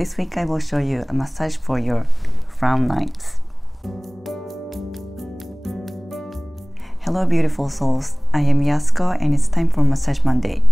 This week I will show you a massage for your frown lines. Hello beautiful souls, I am Yasuko and it's time for Massage Monday.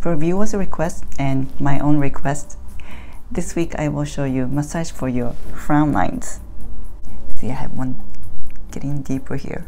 For viewers request and my own request, this week I will show you massage for your frown lines. See I have one getting deeper here.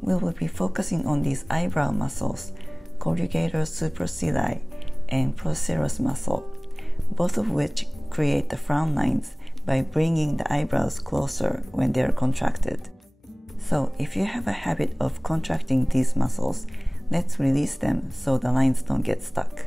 We will be focusing on these eyebrow muscles, corrugator supercilii and procerus muscle, both of which create the frown lines by bringing the eyebrows closer when they are contracted. So if you have a habit of contracting these muscles, let's release them so the lines don't get stuck.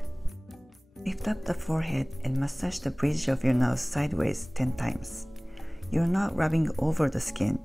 Lift up the forehead and massage the bridge of your nose sideways 10 times. You're not rubbing over the skin,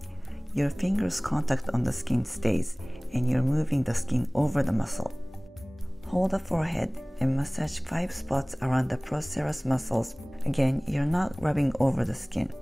your fingers contact on the skin stays and you're moving the skin over the muscle. Hold the forehead and massage 5 spots around the procerus muscles. Again, you're not rubbing over the skin.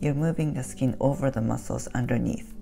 You're moving the skin over the muscles underneath.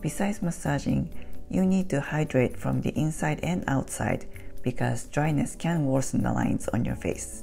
Besides massaging, you need to hydrate from the inside and outside because dryness can worsen the lines on your face.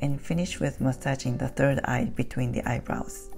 And finish with massaging the third eye between the eyebrows.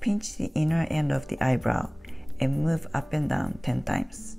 Pinch the inner end of the eyebrow and move up and down 10 times.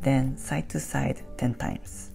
Then side to side 10 times.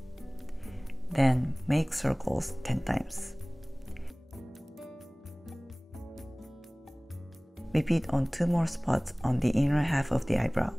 Then make circles 10 times. Repeat on two more spots on the inner half of the eyebrow.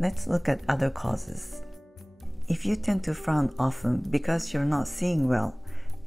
Let's look at other causes. If you tend to frown often because you're not seeing well,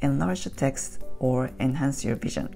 enlarge the text or enhance your vision.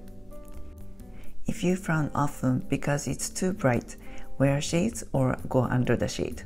If you frown often because it's too bright, wear shades or go under the shade.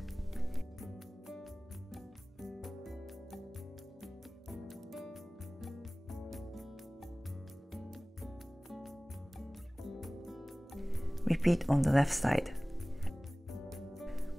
Repeat on the left side.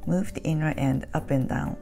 Move the inner end up and down.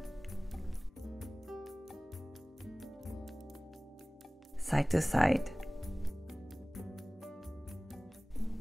Side to side.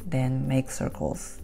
Then make circles.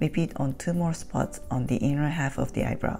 Repeat on two more spots on the inner half of the eyebrow.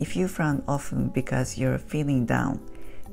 If you frown often because you're feeling down,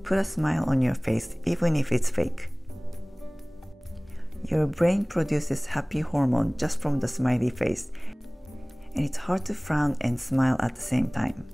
put a smile on your face even if it's fake. Your brain produces happy hormone just from the smiley face, and it's hard to frown and smile at the same time.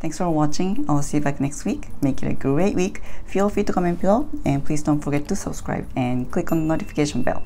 Thanks for watching. I'll see you back next week. Make it a great week. Feel free to comment below and please don't forget to subscribe and click on the notification bell.